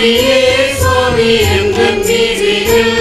நாவியே சுவாமி எங்கள் நீதியில்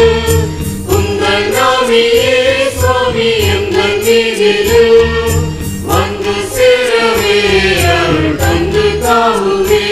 உங்கள் நாவியே சுவாமி எங்கள் நீதியில் வந்து சேரவே அருள் தந்து தாவுமே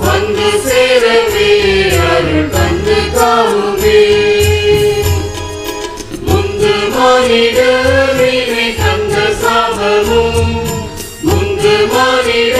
வந்து சேரவே அருள் தந்து தாவுமே முந்து மாறிட தந்த சாபமும். முந்து மாறிட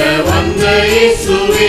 வாழ வந்த இயேசுவே.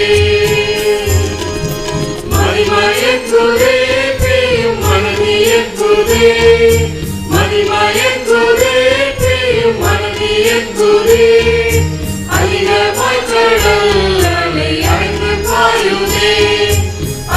மணிமயக்குதே பேயும் மனதியக்குதே மணிமயக்குதே பேயும் மனதியக்குதே அதிகமாய் கடல் அலை அடைந்து பாயுதே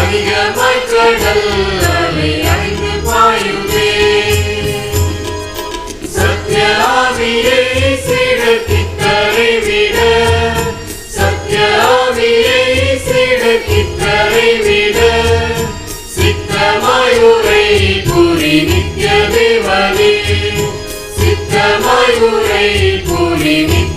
அதிகமாய் கடல்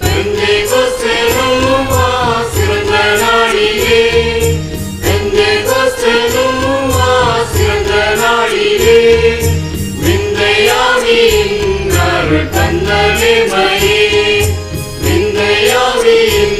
பெண்ணே கொஸ்தனும் சிறந்த நாளிலே. பெண்ணே கொஸ்தனும் சிறந்த நாளிலே. விந்தையாவின் அருள் தந்தனே மயே விந்தையாவின்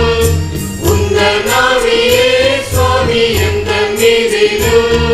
மயே